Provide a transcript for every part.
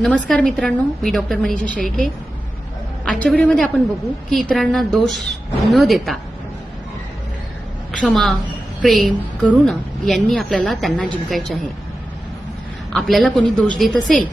नमस्कार मित्रांनो मी डॉक्टर मनीषा शेळके. आजच्या व्हिडिओमध्ये आपण बघू की इतरांना दोष न देता क्षमा प्रेम करुणा यांनी आपल्याला त्यांना जिंकायचे आहे. आपल्याला कोणी दोष देत असेल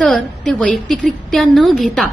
तर ते वैयक्तिकरित्या न घेता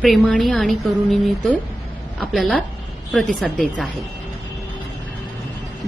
प्रेमाने आणि करुणेने तो आपल्याला प्रतिसाद द्यायचा आहे.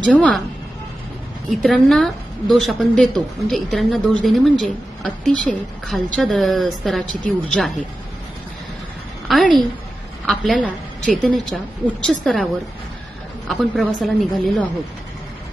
जेव्हा इतरांना दोष आपण देतो. म्हणजे इतरांना दोष देणे म्हणजे अतिशय खालच्या द- स्तराची ती ऊर्जा आहे. आणि आपल्याला चेतनेच्या उच्च स्तरावर आपण प्रवासाला निघालेलो आहोत.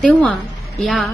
तेव्हा या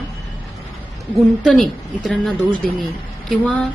गुंतणे इतरांना दोष देणे किंवा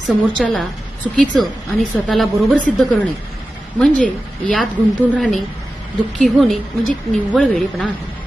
समोरच्याला चुकीचं आणि स्वतःला बरोबर सिद्ध करणे म्हणजे यात गुंतून राहणे दुःखी होणे म्हणजे निव्वळ वेळेपणा आहे.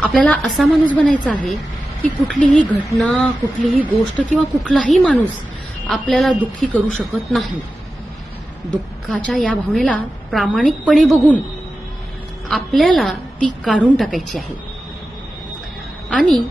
आपल्याला असा माणूस बनायचा आहे की कुठलीही घटना कुठलीही गोष्ट किंवा कुठलाही माणूस आपल्याला दुःखी करू शकत नाही. दुःखाच्या या भावनेला प्रामाणिकपणे बघून आपल्याला ती काढून टाकायची आहे. आणि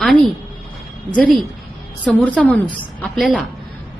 आणि जरी समोरचा माणूस आपल्याला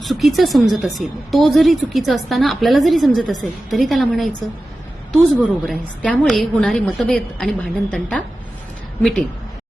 चुकीचं समजत असेल तो जरी चुकीचा असताना आपल्याला जरी समजत असेल तरी त्याला म्हणायचं तूच बरोबर आहेस. त्यामुळे होणारे मतभेद आणि भांडण तंटा मिटेल.